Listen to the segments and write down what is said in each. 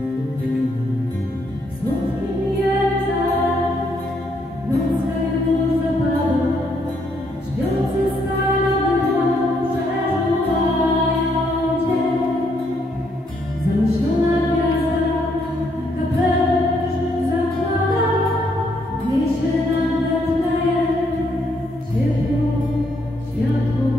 Mm-hmm.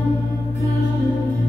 Czuwa każdy